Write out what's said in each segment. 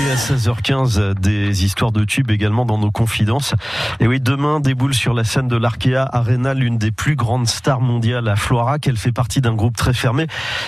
À 16h15, des histoires de tubes également dans nos confidences. Et oui, demain déboule sur la scène de l'Arkea Arena l'une des plus grandes stars mondiales à Floirac. Elle fait partie d'un groupe très fermé,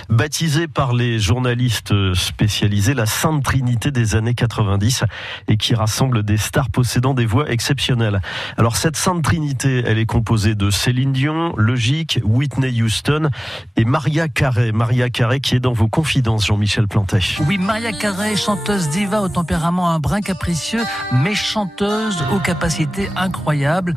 baptisé par les journalistes spécialisés la Sainte Trinité des années 90 et qui rassemble des stars possédant des voix exceptionnelles. Alors cette Sainte Trinité, elle est composée de Céline Dion, Logique, Whitney Houston et Maria Carré. Maria Carré qui est dans vos confidences, Jean-Michel Plantet. Oui, Maria Carré, chanteuse diva au tempérament un brin capricieux, mais chanteuse aux capacités incroyables.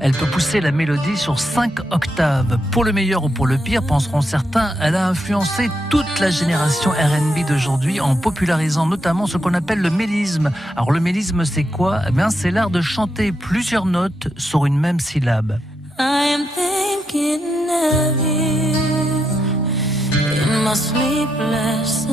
Elle peut pousser la mélodie sur 5 octaves. Pour le meilleur ou pour le pire, penseront certains, elle a influencé toute la génération R&B d'aujourd'hui en popularisant notamment ce qu'on appelle le mélisme. Alors le mélisme, c'est quoi? Eh bien, c'est l'art de chanter plusieurs notes sur une même syllabe. I am thinking of you in my sleepless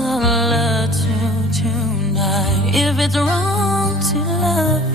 if it's wrong to love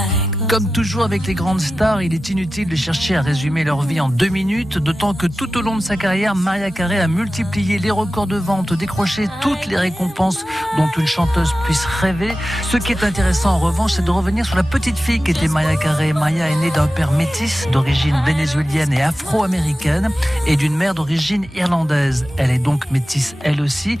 Comme toujours avec les grandes stars, il est inutile de chercher à résumer leur vie en deux minutes, d'autant que tout au long de sa carrière, Maria Carey a multiplié les records de vente, décroché toutes les récompenses dont une chanteuse puisse rêver. Ce qui est intéressant en revanche, c'est de revenir sur la petite fille qui était Maria Carey. Maria est née d'un père métis d'origine vénézuélienne et afro-américaine et d'une mère d'origine irlandaise. Elle est donc métisse elle aussi,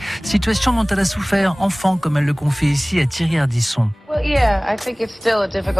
situation dont elle a souffert enfant, comme elle le confie ici à Thierry Ardisson.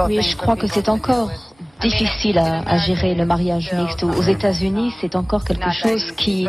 Oui, je crois que c'est encore difficile à, gérer le mariage mixte. Aux États-Unis, c'est encore quelque chose qui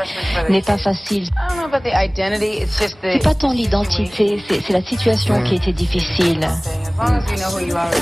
n'est pas facile. C'est pas tant l'identité, c'est la situation qui était difficile.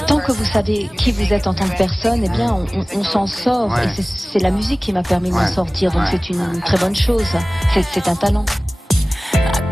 Tant que vous savez qui vous êtes en tant que personne, eh bien, on, s'en sort. Et c'est la musique qui m'a permis de m'en sortir. Donc c'est une très bonne chose. C'est un talent.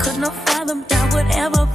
On l'a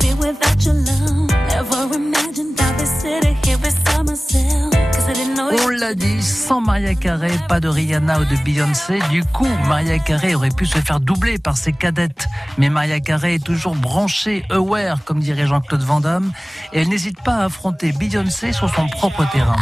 sans Maria Carey, pas de Rihanna ou de Beyoncé. Du coup, Maria Carey aurait pu se faire doubler par ses cadettes. Mais Maria Carey est toujours branchée, aware, comme dirait Jean-Claude Van Damme, et elle n'hésite pas à affronter Beyoncé sur son propre terrain.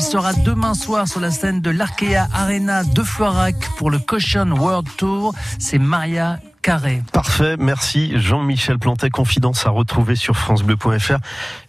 Elle sera demain soir sur la scène de l'Arkea Arena de Floirac pour le Caution World Tour. C'est Maria Carré. Parfait, merci Jean-Michel Plantet, confidence à retrouver sur francebleu.fr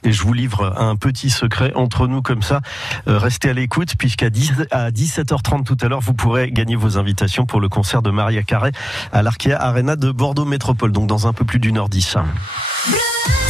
et je vous livre un petit secret entre nous comme ça. Euh, restez à l'écoute puisqu'à 17h30 tout à l'heure, vous pourrez gagner vos invitations pour le concert de Maria Carré à l'Arkea Arena de Bordeaux Métropole, donc dans un peu plus d'une heure dix.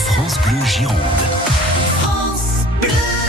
France Bleu Gironde.